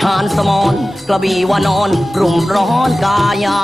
ชาญสมรกระบี่วานอนรุ่มร้อนกายา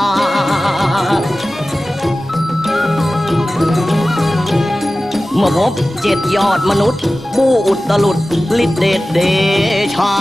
เมื่อพบเจ็ดยอดมนุษย์ ผู้อุตลุดฤทธิเดชเดชา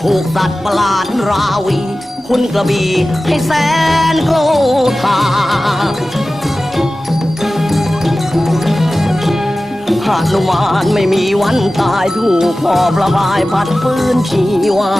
ผูกสัตว์ประหลาดราวี คุณกระบี่ให้แสนโกรธา หานุมานไม่มีวันตายถูกพอประบายพัดฟื้นชีวา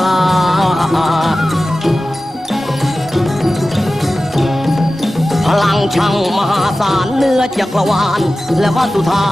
พลังช่างมหาศาลเนื้อจักรวาลและพระสุธา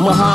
เมื่อหา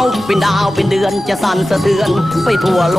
วเป็นดาวเป็นเดือนจะสั่นสะเทือนไปทั่วโล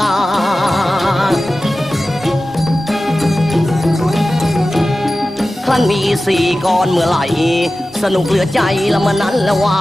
กาันมีสี่ก้อนเมื่อไหร่ สนุกเหลือใจละมันนั้นละว่า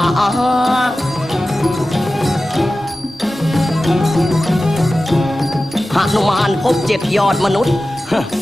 หานุมานพบเจ็ดยอดมนุษย์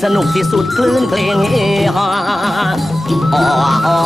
สนุกที่สุดคลื่นเพลงเฮฮาอ๋ออ๋อ